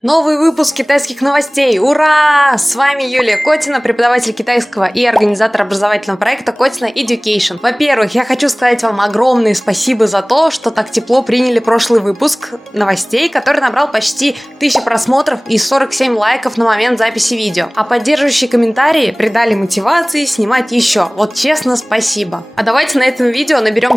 Новый выпуск китайских новостей! Ура! С вами Юлия Котина, преподаватель китайского и организатор образовательного проекта Котина Education. Во-первых, я хочу сказать вам огромное спасибо за то, что так тепло приняли прошлый выпуск новостей, который набрал почти 1000 просмотров и 47 лайков на момент записи видео. А поддерживающие комментарии придали мотивации снимать еще. Вот честно, спасибо. А давайте на этом видео наберем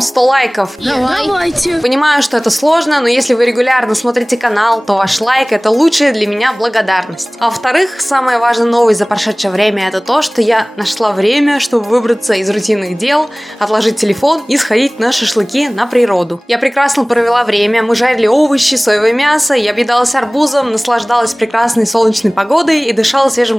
100 лайков. Давай. Давайте. Понимаю, что это сложно, но если вы регулярно смотрите канал, то ваш лайк это лучшее для меня благодарность. А во-вторых, самое важное новость за прошедшее время это то, что я нашла время, чтобы выбраться из рутинных дел, отложить телефон и сходить на шашлыки на природу. Я прекрасно провела время, мы жарили овощи, соевое мясо, я объедалась арбузом, наслаждалась прекрасной солнечной погодой и дышала свежим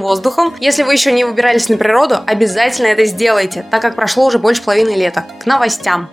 воздухом. Если вы еще не выбирались на природу, обязательно это сделайте, так как прошло уже больше половины лета. К новостям.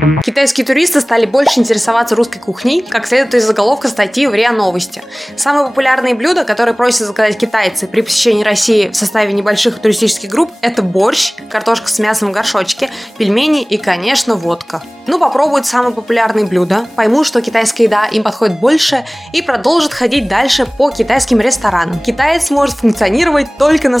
Китайские туристы стали больше интересоваться русской кухней, как следует из заголовка статьи в РИА Новости. Самые популярные блюда, которые просят заказать китайцы при посещении России в составе небольших туристических групп, это борщ, картошка с мясом в горшочке, пельмени и, конечно, водка. Ну, попробуют самые популярные блюда, поймут, что китайская еда им подходит больше и продолжат ходить дальше по китайским ресторанам. Китаец может функционировать только на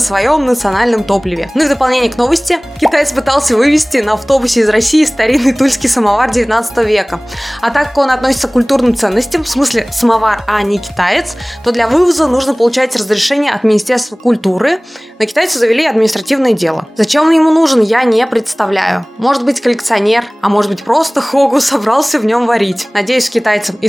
своем национальном топливе. Ну и в дополнение к новости, китаец пытался вывести на автобусе из России старинный тульский самовар самовар 19 века. А так как он относится к культурным ценностям, в смысле самовар, а не китаец, то для вывоза нужно получать разрешение от Министерства культуры. На китайцы завели административное дело. Зачем он ему нужен, я не представляю. Может быть коллекционер, а может быть просто Хогу собрался в нем варить. Надеюсь, с китайцем и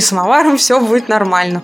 самоваром все будет нормально.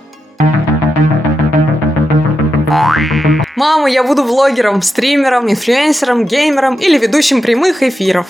Мама, я буду блогером, стримером, инфлюенсером, геймером или ведущим прямых эфиров.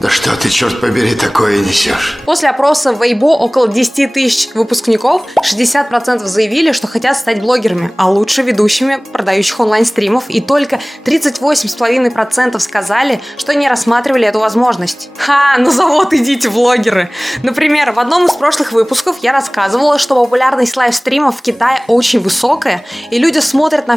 Да что ты, черт побери, такое несешь? После опроса в Weibo около 10 тысяч выпускников 60% заявили, что хотят стать блогерами, а лучше ведущими продающих онлайн-стримов, и только 38,5% сказали, что не рассматривали эту возможность. Ха, на завод идите, блогеры! Например, в одном из прошлых выпусков я рассказывала, что популярность лайвстримов в Китае очень высокая, и люди смотрят на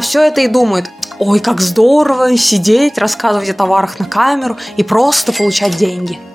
все это и думают, ой, как здорово сидеть, рассказывать о товарах на камеру и просто получать деньги.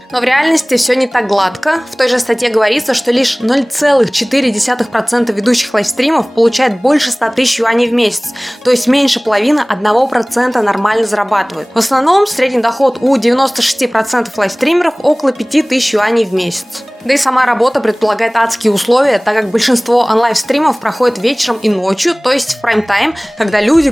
Но в реальности все не так гладко. В той же статье говорится, что лишь 0,4% ведущих лайвстримов получает больше 100 тысяч юаней в месяц, то есть меньше половины 1% нормально зарабатывают. В основном средний доход у 96% лайвстримеров около 5 тысяч юаней в месяц. Да и сама работа предполагает адские условия, так как большинство онлайн-стримов проходит вечером и ночью, то есть в прайм-тайм, когда люди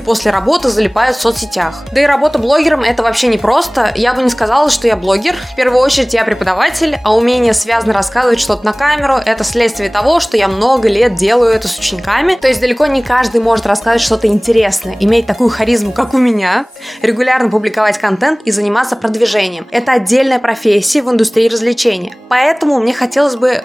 после работы залипают в соцсетях. Да и работа блогером это вообще не просто. Я бы не сказала, что я блогер. В первую очередь я преподаватель, а умение связно рассказывать что-то на камеру – это следствие того, что я много лет делаю это с учениками. То есть далеко не каждый может рассказать что-то интересное, иметь такую харизму, как у меня, регулярно публиковать контент и заниматься продвижением. Это отдельная профессия в индустрии развлечения. Поэтому мне хотелось хотелось бы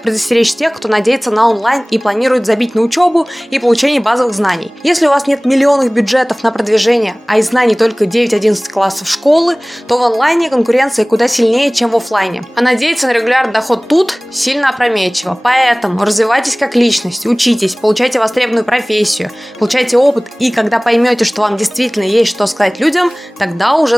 предостеречь тех, кто надеется на онлайн и планирует забить на учебу и получение базовых знаний. Если у вас нет миллионных бюджетов на продвижение, а из знаний только 9-11 классов школы, то в онлайне конкуренция куда сильнее, чем в офлайне. А надеяться на регулярный доход тут сильно опрометчиво. Поэтому развивайтесь как личность, учитесь, получайте востребованную профессию, получайте опыт, и когда поймете, что вам действительно есть что сказать людям, тогда уже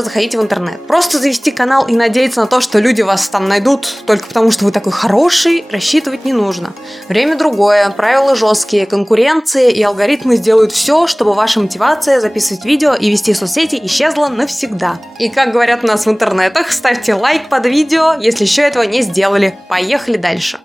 заходите в интернет. Просто завести канал и надеяться на то, что люди вас там найдут только потому, что вы такой хороший, хороший, рассчитывать не нужно. Время другое, правила жесткие, конкуренция и алгоритмы сделают все, чтобы ваша мотивация записывать видео и вести соцсети исчезла навсегда. И как говорят у нас в интернетах, ставьте лайк под видео, если еще этого не сделали. Поехали дальше.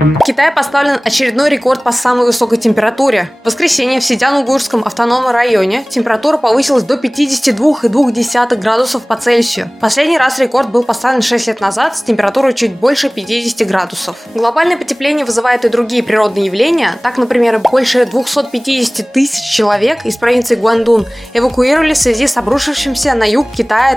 В Китае поставлен очередной рекорд по самой высокой температуре. В воскресенье в Сидян-Угурском автономном районе температура повысилась до 52,2 градусов по Цельсию. Последний раз рекорд был поставлен 6 лет назад с температурой чуть больше 50 градусов. Глобальное потепление вызывает и другие природные явления. Так, например, больше 250 тысяч человек из провинции Гуандун эвакуировали в связи с обрушившимся на юг Китая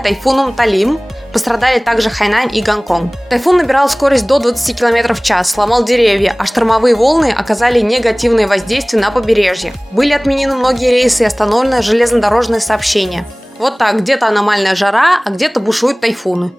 тайфуном Талим. Пострадали также Хайнань и Гонконг. Тайфун набирал скорость до 20 км в час, сломал деревья, а штормовые волны оказали негативное воздействие на побережье. Были отменены многие рейсы и остановлено железнодорожное сообщение. Вот так, где-то аномальная жара, а где-то бушуют тайфуны.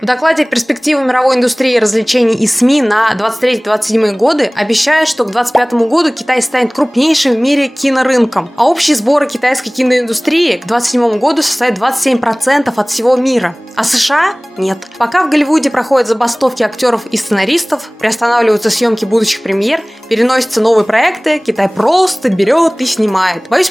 В докладе «Перспективы мировой индустрии развлечений и СМИ на 23-27 годы» обещают, что к 2025 году Китай станет крупнейшим в мире кинорынком, а общие сборы китайской киноиндустрии к 2027 году составят 27% от всего мира. А США – нет. Пока в Голливуде проходят забастовки актеров и сценаристов, приостанавливаются съемки будущих премьер, переносятся новые проекты, Китай просто берет и снимает. Боюсь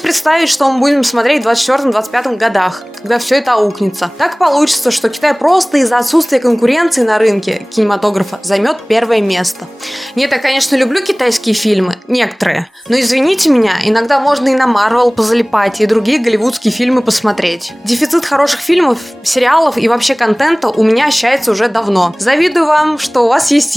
представить, что мы будем смотреть в 24-25 годах, когда все это аукнется. Так получится, что Китай просто из-за отсутствия конкуренции на рынке кинематографа займет первое место. Нет, я, конечно, люблю китайские фильмы, некоторые, но извините меня, иногда можно и на Марвел позалипать, и другие голливудские фильмы посмотреть. Дефицит хороших фильмов, сериалов и вообще контента у меня ощущается уже давно. Завидую вам, что у вас есть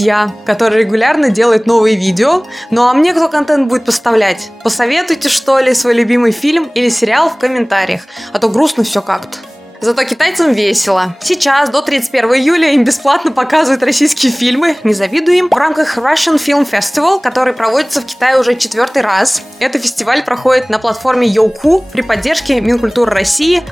я, который регулярно делает новые видео, ну а мне кто контент будет поставлять? Посоветуйте, что ли, свой любимый фильм или сериал в комментариях, а то грустно все как-то. Зато китайцам весело. Сейчас, до 31 июля, им бесплатно показывают российские фильмы, не завидую им, в рамках Russian Film Festival, который проводится в Китае уже четвертый раз. Этот фестиваль проходит на платформе Youku при поддержке Минкультуры России.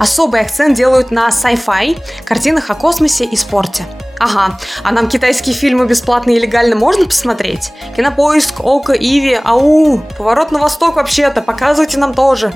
Особый акцент делают на sci-fi, картинах о космосе и спорте. Ага, а нам китайские фильмы бесплатно и легально можно посмотреть? Кинопоиск, Око, Иви, ау, Поворот на восток вообще-то, показывайте нам тоже.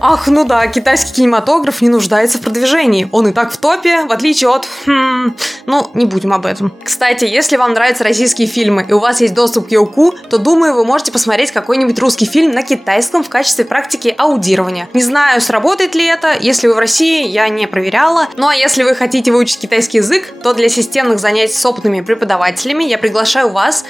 Ах, ну да, китайский кинематограф не нуждается в продвижении. Он и так в топе, в отличие от... Хм, ну, не будем об этом. Кстати, если вам нравятся российские фильмы и у вас есть доступ к Youku, то думаю, вы можете посмотреть какой-нибудь русский фильм на китайском в качестве практики аудирования. Не знаю, сработает ли это, если вы в России, я не проверяла. Ну а если вы хотите выучить китайский язык, то для системы ежедневных занятий с опытными преподавателями я приглашаю вас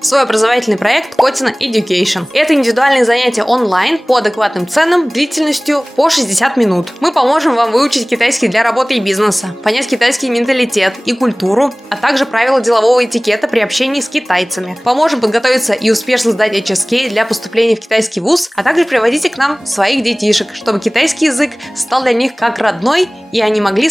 в свой образовательный проект Котина Education. Это индивидуальные занятия онлайн по адекватным ценам длительностью по 60 минут. Мы поможем вам выучить китайский для работы и бизнеса, понять китайский менталитет и культуру, а также правила делового этикета при общении с китайцами. Поможем подготовиться и успешно сдать HSK для поступления в китайский вуз, а также приводите к нам своих детишек, чтобы китайский язык стал для них как родной, и они могли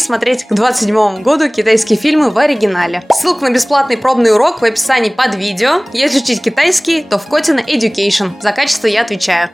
смотреть к 27 году китайские фильмы в оригинале канале. Ссылка на бесплатный пробный урок в описании под видео. Если учить китайский, то в Котина Education. За качество я отвечаю.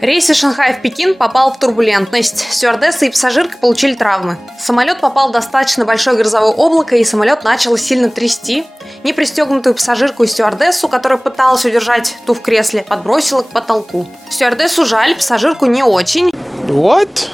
Рейс из Шанхая в Пекин попал в турбулентность. Стюардесса и пассажирка получили травмы. Самолет попал в достаточно большое грозовое облако, и самолет начал сильно трясти. Непристегнутую пассажирку и стюардессу, которая пыталась удержать ту в кресле, подбросила к потолку. Стюардессу жаль, пассажирку не очень. What?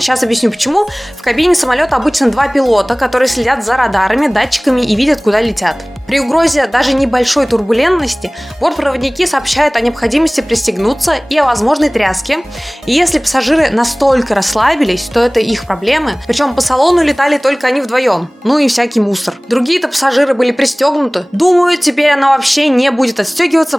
Сейчас объясню почему. В кабине самолета обычно два пилота, которые следят за радарами, датчиками и видят, куда летят. При угрозе даже небольшой турбулентности бортпроводники сообщают о необходимости пристегнуться и о возможной тряске. И если пассажиры настолько расслабились, то это их проблемы. Причем по салону летали только они вдвоем. Ну и всякий мусор. Другие-то пассажиры были пристегнуты. Думаю, теперь она вообще не будет отстегиваться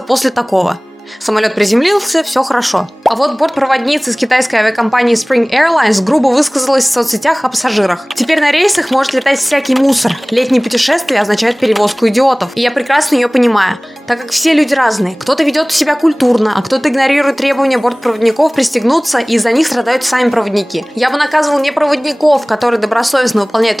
после такого. Самолет приземлился, все хорошо. А вот бортпроводница из китайской авиакомпании Spring Airlines грубо высказалась в соцсетях о пассажирах. Теперь на рейсах может летать всякий мусор. Летние путешествия означают перевозку идиотов. И я прекрасно ее понимаю, так как все люди разные. Кто-то ведет себя культурно, а кто-то игнорирует требования бортпроводников пристегнуться, и из-за них страдают сами проводники. Я бы наказывал не проводников, которые добросовестно выполняют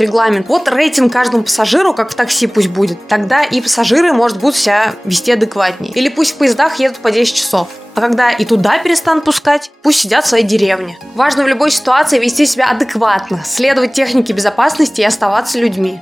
регламент. Вот рейтинг каждому пассажиру, как в такси пусть будет. Тогда и пассажиры, может, будут себя вести адекватнее. Или пусть в поездах едут по 10 часов. А когда и туда перестанут пускать, пусть сидят в своей деревне. Важно в любой ситуации вести себя адекватно, следовать технике безопасности и оставаться людьми.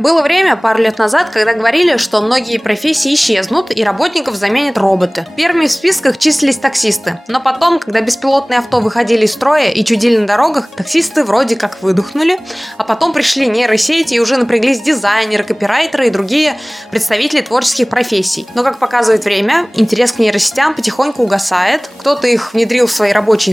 Было время, пару лет назад, когда говорили, что многие профессии исчезнут и работников заменят роботы. Первыми в списках числились таксисты. Но потом, когда беспилотные авто выходили из строя и чудили на дорогах, таксисты вроде как выдохнули, а потом пришли нейросети и уже напряглись дизайнеры, копирайтеры и другие представители творческих профессий. Но, как показывает время, интерес к нейросетям потихоньку угасает. Кто-то их внедрил в свои рабочие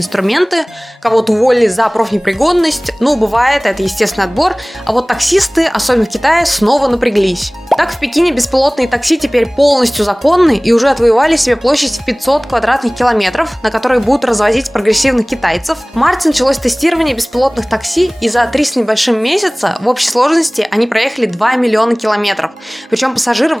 инструменты, кого-то уволили за профнепригодность. Ну, бывает, это естественный отбор. А вот таксисты, особенно в Китае, снова напряглись. Так в Пекине беспилотные такси теперь полностью законны и уже отвоевали себе площадь в 500 квадратных километров, на которые будут развозить прогрессивных китайцев. В марте началось тестирование беспилотных такси, и за три с небольшим месяца в общей сложности они проехали 2 миллиона километров. Причем пассажиры в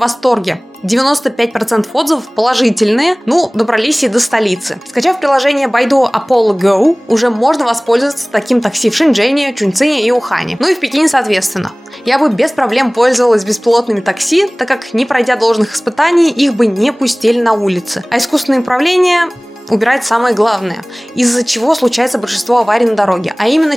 восторге. 95% отзывов положительные, ну, добрались и до столицы. Скачав приложение Baidu Apollo Go, уже можно воспользоваться таким такси в Шэньчжэне, Чунцине и Ухане. Ну и в Пекине, соответственно. Я бы без проблем пользовалась беспилотными такси, так как, не пройдя должных испытаний, их бы не пустили на улице. А искусственное управление убирать самое главное, из-за чего случается большинство аварий на дороге, а именно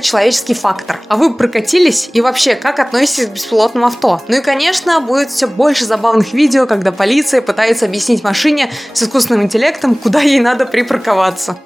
человеческий фактор. А вы прокатились и вообще, как относитесь к беспилотным авто? Ну и, конечно, будет все больше забавных видео, когда полиция пытается объяснить машине с искусственным интеллектом, куда ей надо припарковаться.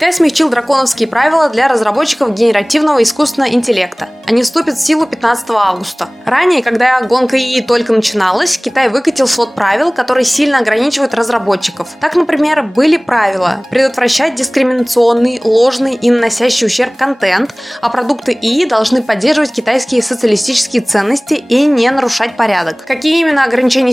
Китай смягчил драконовские правила для разработчиков генеративного искусственного интеллекта. Они вступят в силу 15 августа. Ранее, когда гонка ИИ только начиналась, Китай выкатил свод правил, которые сильно ограничивают разработчиков. Так, например, были правила предотвращать дискриминационный, ложный и наносящий ущерб контент, а продукты ИИ должны поддерживать китайские социалистические ценности и не нарушать порядок. Какие именно ограничения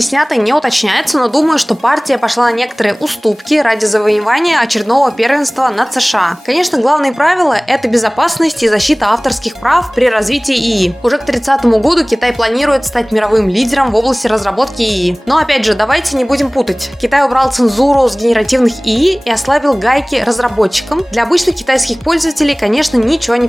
сняты, не уточняется, но думаю, что партия пошла на некоторые уступки ради завоевания очередного первенства над США. Конечно, главные правила – это безопасность и защита авторских прав при развитии ИИ. Уже к 30 году Китай планирует стать мировым лидером в области разработки ИИ. Но опять же, давайте не будем путать. Китай убрал цензуру с генеративных ИИ и ослабил гайки разработчикам. Для обычных китайских пользователей, конечно, ничего не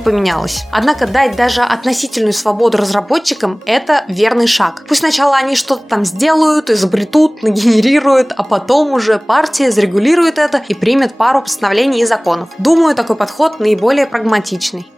поменялось. Однако дать даже относительную свободу разработчикам – это верный шаг. Пусть сначала они что-то там сделают, изобретут, нагенерируют, а потом уже партия зарегулирует это и примет пару постановлений и законов. Думаю, такой подход наиболее прагматичный.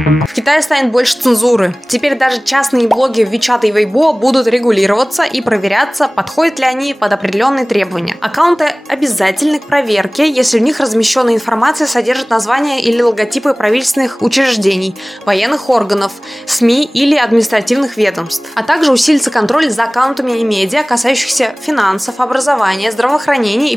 В Китае станет больше цензуры. Теперь даже частные блоги в WeChat и Weibo будут регулироваться и проверяться, подходят ли они под определенные требования. Аккаунты обязательны к проверке, если в них размещенная информация содержит названия или логотипы правительственных учреждений, военных органов, СМИ или административных ведомств. А также усилится контроль за аккаунтами и медиа, касающихся финансов, образования, здравоохранения и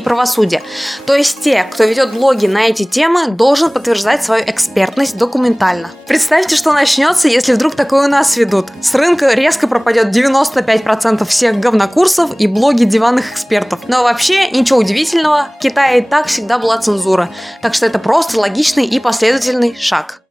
правосудия. То есть те, кто ведет блоги на эти темы, должен подтверждать свою экспертность документально. Представьте, что начнется, если вдруг такое у нас ведут. С рынка резко пропадет 95% всех говнокурсов и блоги диванных экспертов. Но вообще, ничего удивительного, в Китае и так всегда была цензура. Так что это просто логичный и последовательный шаг.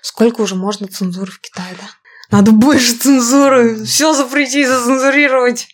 Сколько уже можно цензуры в Китае, да? Надо больше цензуры. Все запретить, зацензурировать.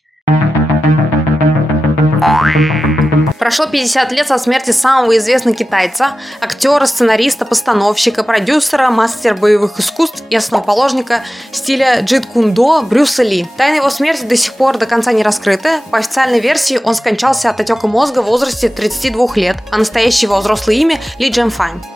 Прошло 50 лет со смерти самого известного китайца, актера, сценариста, постановщика, продюсера, мастера боевых искусств и основоположника стиля джит кундо Брюса Ли. Тайна его смерти до сих пор до конца не раскрыта. По официальной версии он скончался от отека мозга в возрасте 32 лет, а настоящее его взрослое имя Ли Джен Фань.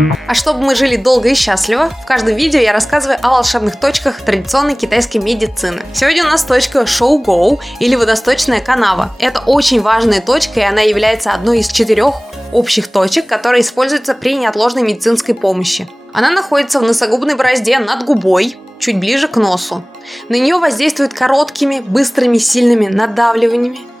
А чтобы мы жили долго и счастливо, в каждом видео я рассказываю о волшебных точках традиционной китайской медицины. Сегодня у нас точка Шоу Гоу или водосточная канава. Это очень важная точка, и она является одной из четырех общих точек, которые используются при неотложной медицинской помощи. Она находится в носогубной борозде над губой, чуть ближе к носу. На нее воздействует короткими, быстрыми, сильными надавливаниями в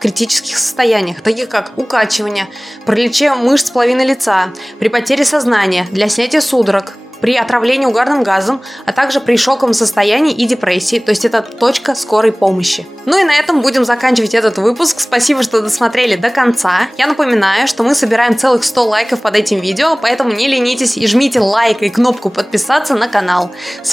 критических состояниях, таких как укачивание, пролечение мышц половины лица, при потере сознания, для снятия судорог, при отравлении угарным газом, а также при шоковом состоянии и депрессии, то есть это точка скорой помощи. Ну и на этом будем заканчивать этот выпуск. Спасибо, что досмотрели до конца. Я напоминаю, что мы собираем целых 100 лайков под этим видео, поэтому не ленитесь и жмите лайк и кнопку подписаться на канал. С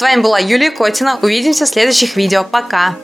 вами была Юлия Котина. Увидимся в следующих видео. Пока!